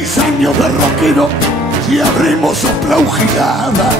mis años de rockero, si habremos aplaujilada,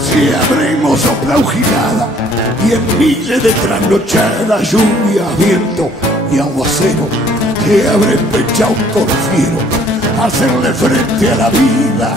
si habremos aplaujilada, y en miles de trasnochadas, lluvia, viento y aguacero, que habré pechado un torciero, hacerle frente a la vida.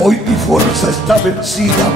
Hoy mi fuerza está vencida,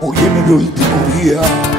hoy en el último día.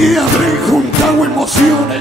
Si habré juntado emociones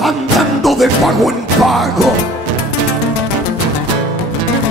andando de pago en pago,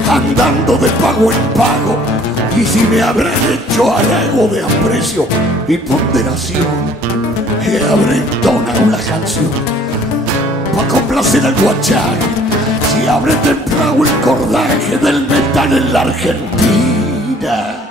andando de pago en pago, y si me habré hecho halago de aprecio y ponderación, que habré entonado una canción para complacer al guachaje, si habré templado el cordaje del metal en la Argentina.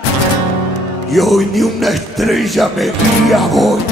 Y hoy ni una estrella me guía hoy,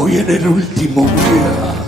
hoy en el último viaje.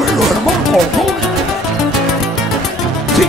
Verlo, hermano. Sí.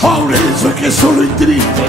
Ahora eso es que solo y triste,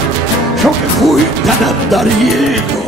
yo que fui tan andariego,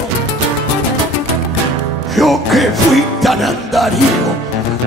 yo que fui tan andariego,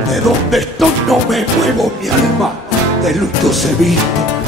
de donde estoy no me muevo mi alma, de luto se viste.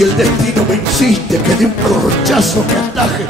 Si el destino me insiste que de un corchazo me ataje,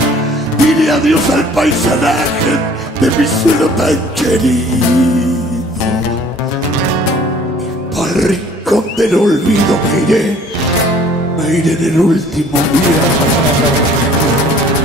diré adiós al paisanaje de mi suelo tan querido. Al rincón del olvido me iré, me iré en el último día.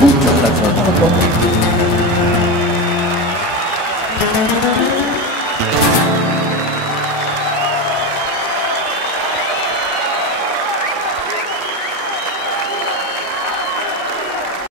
Muchas gracias.